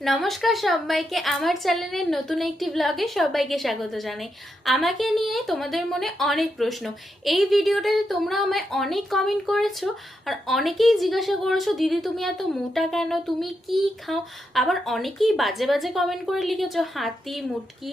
নমস্কার সবাইকে, আমার চ্যানেলের নতুন একটি ব্লগে সবাইকে স্বাগত জানাই। আমাকে নিয়ে তোমাদের মনে অনেক প্রশ্ন। এই ভিডিওটাতে তোমরা আমায় অনেক কমেন্ট করেছ আর অনেকেই জিজ্ঞাসা করেছ, দিদি, তুমি এত মোটা কেন? তুমি কি খাও? আবার অনেকেই বাজে বাজে কমেন্ট করে লিখেছো, হাতি, মুটকি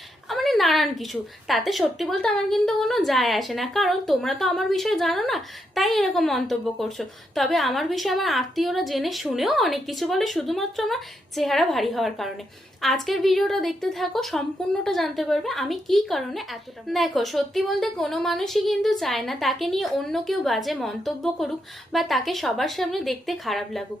মানে নানান কিছু। তাতে সত্যি বলতে আমার কিন্তু কোনো যায় আসে না। কারণ তোমরা তো আমার বিষয়ে জানো না, তাই এরকম মন্তব্য করছ। তবে আমার বিষয়ে আমার আত্মীয়রা জেনে শুনেও অনেক কিছু বলে, শুধুমাত্র আমার চেহারা ভারী হওয়ার কারণে। আজকের ভিডিওটা দেখতে থাকো, সম্পূর্ণটা জানতে পারবে আমি কি কারণে এতটা দেখো, সত্যি বলতে কোনো মানুষই কিন্তু চায় না তাকে নিয়ে অন্য কেউ বাজে মন্তব্য করুক বা তাকে সবার সামনে দেখতে খারাপ লাগুক।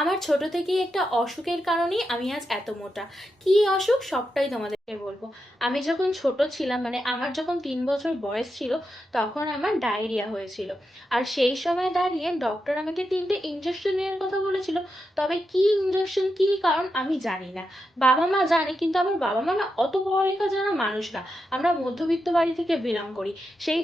আমার ছোট থেকেই একটা অসুখের কারণেই আমি আজ এত মোটা। কি অসুখ? সবটাই তোমাদেরকে বলব। আমি যখন ছোট ছিলাম মানে আমার যখন তিন বছর বয়স ছিল, তখন আমার ডায়রিয়া হয়েছিল। আর সেই সময় দাঁড়িয়ে ডক্টর আমাকে তিনটে ইঞ্জেকশন নেওয়ার কথা বলেছিল, তবে কি ইঞ্জেকশন কি কারণ আমি জানি না। বাবা মা জানে, কিন্তু আমার বাবা মা না অত পড়ালেখা জানা মানুষ না। আমরা মধ্যবিত্ত বাড়ি থেকে বিলং করি। সেই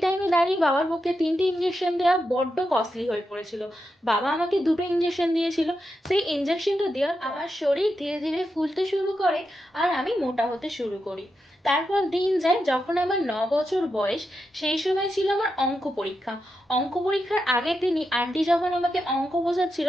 টাইমে দাঁড়িয়ে বাবার পক্ষে তিনটে ইঞ্জেকশন দেওয়া বড্ড কস্টলি হয়ে পড়েছিল। বাবা আমাকে দুটো ইঞ্জেকশন দিয়েছিল। সেই ইঞ্জেকশনটা দেওয়ার আমার শরীর ধীরে ধীরে ফুলতে শুরু করে আর আমি মোটা হতে শুরু করি। তারপর দিন যায়, যখন আমার ন বছর বয়স, সেই সময় ছিল আমার অঙ্ক পরীক্ষা। অঙ্ক পরীক্ষার আগের দিনই আন্টি যখন আমাকে অঙ্ক বোঝাচ্ছিল,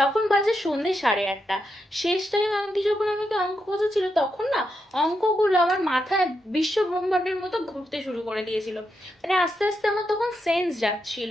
তখন বাজে সন্ধে সাড়ে আটটা। শেষ টাইম আন্টি যখন আমাকে অঙ্ক বোঝাচ্ছিল, তখন না অঙ্কগুলো আমার মাথায় বিশ্ব ব্রহ্মাণ্ডের মতো ঘুরতে শুরু করে দিয়েছিল। মানে আস্তে আস্তে আমার তখন সেন্স যাচ্ছিল।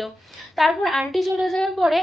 তারপর আন্টি চলে যাওয়ার পরে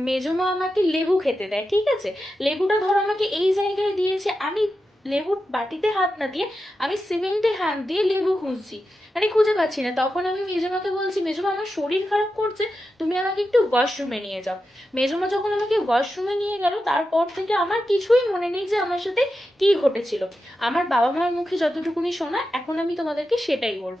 মেজমা আমাকে লেবু খেতে দেয়, ঠিক আছে? লেবুটা ধরো আমাকে এই জায়গায় দিয়েছে, আমি লেবুর বাটিতে হাত না দিয়ে আমি সিমেন্টে হাত দিয়ে লেবু খুঁজছি। মানে খুঁজে পাচ্ছি না। তখন আমি মেজমাকে বলছি, মেজমা, আমার শরীর খারাপ করছে, তুমি আমাকে একটু ওয়াশরুমে নিয়ে যাও। মেজমা যখন আমাকে ওয়াশরুমে নিয়ে গেল, তারপর থেকে আমার কিছুই মনে নেই যে আমার সাথে কি ঘটেছিল। আমার বাবা মার মুখে যতটুকুনি শোনা, এখন আমি তোমাদেরকে সেটাই বলব।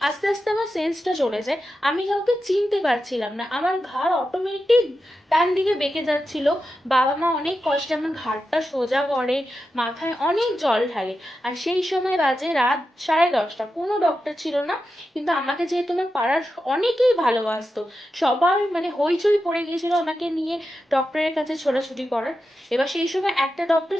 আস্তে আস্তে আমার সেন্সটা চলে যায়। আমি কাউকে চিনতে পারছিলাম না। আমার ঘাড় অটোমেটিক ডান দিকে বেঁকে যাচ্ছিল। বাবা মা অনেক কষ্টে আমার ঘাড়টা সোজা করে, মাথায় অনেক জল ঢালে আর সেই সময় বাজে রাত সাড়ে দশটা। কোনো ডক্টর ছিল না, কিন্তু আমাকে যেহেতু আমার পাড়ার অনেকেই ভালোবাসতো সবার মানে হইচই পড়ে গিয়েছিল আমাকে নিয়ে ডক্টরের কাছে ছোটাছুটি করার। এবার সেই সময় একটা ডক্টর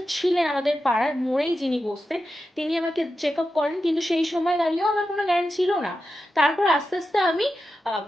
ছিলেন আমাদের পাড়ার মোড়েই যিনি বসতেন, তিনি আমাকে চেক আপ করেন, কিন্তু সেই সময় দাঁড়িয়েও আমার কোনো জ্ঞান ছিল না। তারপর আস্তে আস্তে আমি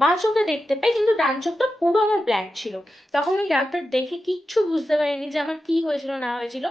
বাঁ চোখে দেখতে পাই, কিন্তু ডান চোখটা পুরো আমার ব্ল্যাক ছিল। তখন ওই ডাক্তার দেখে কিচ্ছু বুঝতে পারিনি যে আমার কি হয়েছিল, না হয়েছিল।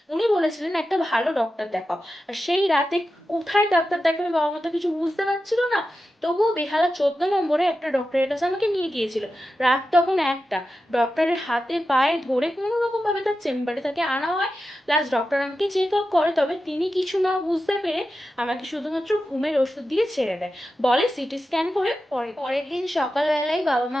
উনি বলেছিলেন, একটা ভালো ডক্টর দেখাও আর সেই রাতে কোথায় ডাক্তার দেখাবে? বাবা মা তো কিছু বুঝতে পারছিল না। তবুও বেহালা চোদ্দ নম্বরে একটা ডক্টরের কাছে আমাকে নিয়ে গিয়েছিল। রাত তখন একটা। ডক্টরের হাতে পায়ে ধরে কোনো রকমভাবে তার চেম্বারে তাকে আনা হয়। প্লাস ডক্টর আমাকে চেক আপ করে, তবে তিনি কিছু না বুঝতে পেরে আমাকে শুধুমাত্র ঘুমের ওষুধ দিয়ে ছেড়ে দেয়। বলে সিটি স্ক্যান করে পরে। পরের দিন সকালবেলায় বাবা মা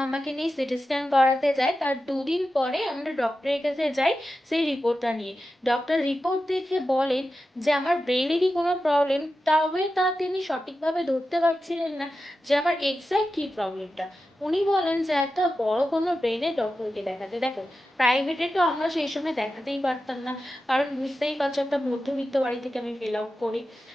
আমাকে নিয়ে সিটি স্ক্যান করাতে যায়। তার দুদিন পরে আমরা ডক্টরের কাছে যাই সেই রিপোর্টটা নিয়ে। ডক্টর রিপোর্ট দেখে বলেন যে, আমার ব্রেনেরই কোনো প্রবলেম তবে তা তিনি সঠিকভাবে ধরতে পারছিলেন না যে আমার এক্স্যাক্ট কী প্রবলেমটা উনি বলেন যে, একটা বড় কোনো ব্রেনের ডক্টরকে দেখাতে। দেখো প্রাইভেটে তো আমরা সেই সময় দেখাতেই পারতাম না। কারণ বুঝতেই পারছ, একটা মধ্যবিত্ত বাড়ি থেকে আমি বিলং করি।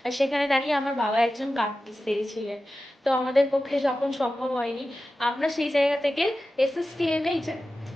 আর সেখানে দাঁড়িয়ে আমার বাবা একজন কাঠ মিস্ত্রি ছিলেন। তো আমাদের পক্ষে যখন সম্ভব হয়নি। আমরা সেই জায়গা থেকে এসএসকেএমে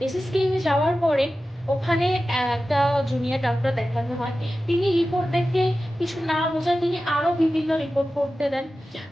এসএসকেএমে যাওয়ার পরে ওখানে একটা জুনিয়র ডাক্তার দেখানো হয়। তিনি রিপোর্ট দেখে কিছু না বোঝায় তিনি আরও বিভিন্ন রিপোর্ট করতে দেন।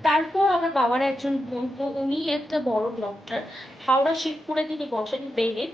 তারপর আমার বাবার একজন বন্ধু, উনি একটা বড় ডক্টর হাওড়া শিবপুরে তিনি বসেন বেড়ে।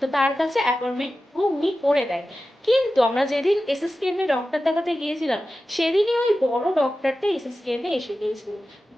তো তার কাছে অ্যাপয়েন্টমেন্ট উনি করে দেয়। কিন্তু আমরা যেদিন এসএসকেএমে ডক্টর দেখাতে গিয়েছিলাম, সেদিনই ওই বড় ডক্টরটা এসএসকেএমে এসে গিয়েছিল।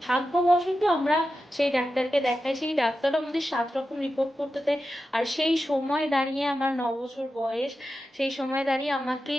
ভাগ্যবশত আমরা সেই ডাক্তারকে দেখাই, সেই ডাক্তারও আমাদের সাত রকম রিপোর্ট করতে দেয় আর সেই সময় দাঁড়িয়ে আমার ন বছর বয়স, সেই সময় দাঁড়িয়ে আমাকে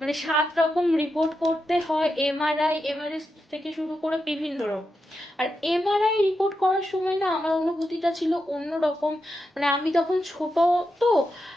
মানে সাত রকম রিপোর্ট করতে হয় এমআরআই এমআরএস থেকে শুরু করে বিভিন্ন রকম। আর এমআরআই রিপোর্ট করার সময় না আমার অনুভূতিটা ছিল অন্যরকম। মানে আমি তখন ছোট তো,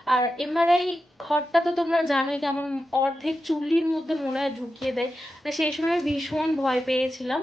আর এমআরআই ঘরটা তো তোমরা জানোই কেমন অর্ধেক চুল্লির মধ্যে মনে হয় ঢুকিয়ে দেয়। মানে সেই সময় ভীষণ ভয় পেয়েছিলাম।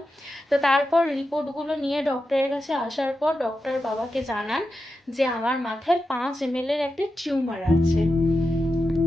তো তারপর রিপোর্টগুলো নিয়ে ডক্টরের কাছে আসার পর ডক্টর বাবাকে জানান যে আমার মাথায় পাঁচ এমএলের একটা টিউমার আছে।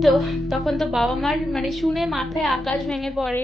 তো তখন তো বাবা মার মানে শুনে মাথায় আকাশ ভেঙে পড়ে।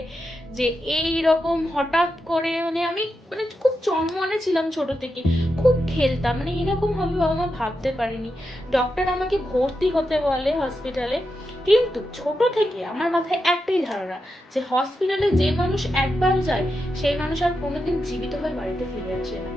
যে এই রকম হঠাৎ করে মানে আমি মানে খুব চনমনে ছিলাম ছোট থেকে। খুব খেলতাম মানে এরকম হবে বাবা মা ভাবতে পারিনি। ডক্টর আমাকে ভর্তি হতে বলে হসপিটালে কিন্তু ছোট থেকে আমার মাথায় একটাই ধারণা যে হসপিটালে যে মানুষ একবার যায়, সেই মানুষ আর কোনোদিন জীবিত হয়ে বাড়িতে ফিরে আসে না।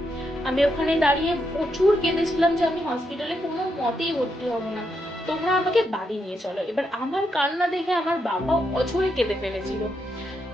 আমি ওখানে দাঁড়িয়ে প্রচুর কেঁদেছিলাম যে আমি হসপিটালে কোনো মতেই ভর্তি হব না। তোমরা আমাকে বাড়ি নিয়ে চলো। এবার আমার কান্না দেখে আমার বাবা অঝরে কেঁদে ফেলেছিল।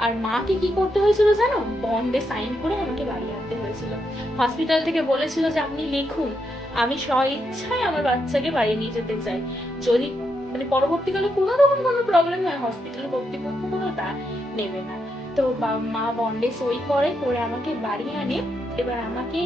আর মাকে কি করতে হয়েছিল জানো? বন্ডে সাইন করে আমাকে বাড়ি আনতে হয়েছিল। হসপিটাল থেকে বলেছিল যে, আপনি লিখুন, আমি স্বইচ্ছায় আমার বাচ্চাকে বাড়ি নিয়ে যেতে চাই। যদি মানে পরবর্তীকালে কোনো রকম কোনো প্রবলেম হয়, হসপিটাল কর্তৃপক্ষ কোনো তা নেবে না। তো মা বন্ডে সই করে করে আমাকে বাড়ি আনে। এবার আমাকে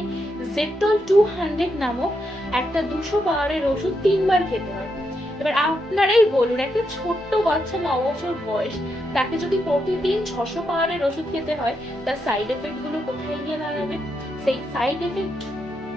জেটল টু হান্ড্রেড নামক একটা দুশো পাওয়ারের ওষুধ তিনবার খেতে হয়। এবার আপনারাই বলুন, একটা ছোট্ট বাচ্চা ন বছর বয়স, তাকে যদি প্রতিদিন ছশো পাওয়ারের ওষুধ খেতে হয়, তার সাইড এফেক্টগুলো কোথায় গিয়ে দাঁড়াবে? সেই সাইড এফেক্ট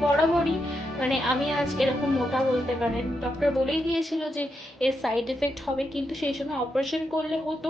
বরাবরই মানে আমি আজ এরকম মোটা বলতে পারেন। ডক্টর বলেই দিয়েছিল যে এর সাইড এফেক্ট হবে, কিন্তু সেই সময় অপারেশন করলে হতো।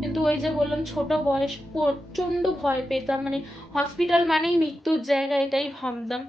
কিন্তু ওই যে বললাম, ছোট বয়স, প্রচণ্ড ভয় পেতাম মানে হসপিটাল মানেই মৃত্যুর জায়গা, এটাই ভাবতাম।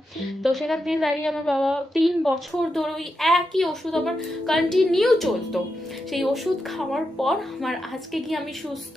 তো সেখান থেকে দাঁড়িয়ে আমার বাবা তিন বছর ধরে ওই একই ওষুধ আমার কন্টিনিউ চলতো। সেই ওষুধ খাওয়ার পর আমার আজকে গিয়ে আমি সুস্থ।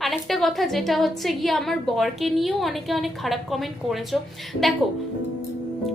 আরেকটা কথা যেটা হচ্ছে গিয়ে আমার বরকে নিয়েও অনেকে অনেক খারাপ কমেন্ট করেছ। দেখো,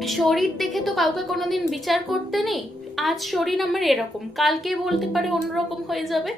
শরীর দেখে তো কাউকে কোনোদিন বিচার করতে নেই। আজ শরীর আমার এরকম। কালকে বলতে পারে অন্যরকম হয়ে যাবে।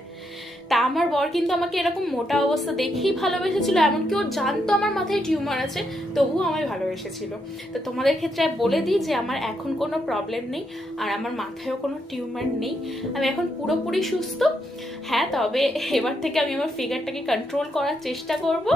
তা আমার বর কিন্তু আমাকে এরকম মোটা অবস্থা দেখেই ভালোবেসেছিল, এমনকি ও জানতো আমার মাথায় টিউমার আছে, তবুও আমায় ভালোবেসেছিল। তো তোমাদের ক্ষেত্রে বলে দিই যে আমার এখন কোনো প্রবলেম নেই, আর আমার মাথায়ও কোনো টিউমার নেই। আমি এখন পুরোপুরি সুস্থ। হ্যাঁ তবে এবার থেকে আমি আমার ফিগারটাকে কন্ট্রোল করার চেষ্টা করব।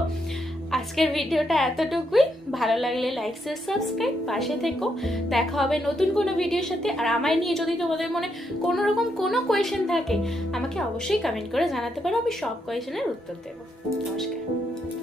আজকের ভিডিওটা এতটুকুই। ভালো লাগলে লাইক শেয়ার সাবস্ক্রাইব পাশে থেকো। দেখা হবে নতুন কোনো ভিডিওর সাথে। আর আমায় নিয়ে যদি তোমাদের মনে কোনো রকম কোনো কোয়েশন থাকে, আমাকে অবশ্যই কমেন্ট করে জানাতে পারো। আমি সব কোয়েশনের উত্তর দেবো। নমস্কার।